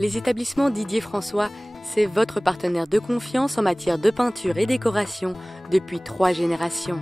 Les établissements Didier François, c'est votre partenaire de confiance en matière de peinture et décoration depuis trois générations.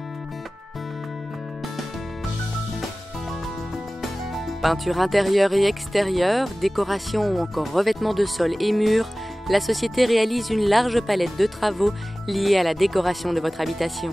Peinture intérieure et extérieure, décoration ou encore revêtement de sol et murs, la société réalise une large palette de travaux liés à la décoration de votre habitation.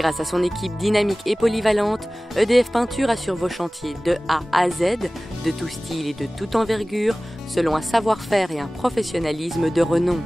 Grâce à son équipe dynamique et polyvalente, EDF Peinture assure vos chantiers de A à Z, de tout style et de toute envergure, selon un savoir-faire et un professionnalisme de renom.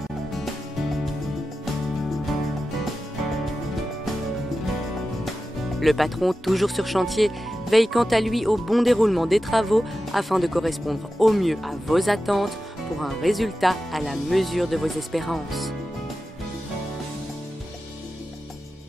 Le patron, toujours sur chantier, veille quant à lui au bon déroulement des travaux afin de correspondre au mieux à vos attentes pour un résultat à la mesure de vos espérances.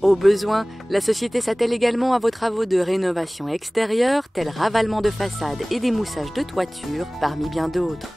Au besoin, la société s'attelle également à vos travaux de rénovation extérieure, tels ravalement de façade et démoussage de toiture, parmi bien d'autres.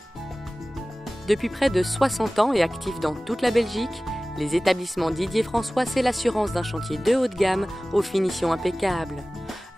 Depuis près de 60 ans et actif dans toute la Belgique, les établissements Didier François, c'est l'assurance d'un chantier de haut de gamme aux finitions impeccables.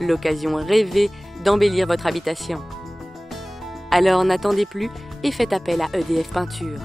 L'occasion rêvée d'embellir votre habitation. Alors n'attendez plus et faites appel à EDF Peinture.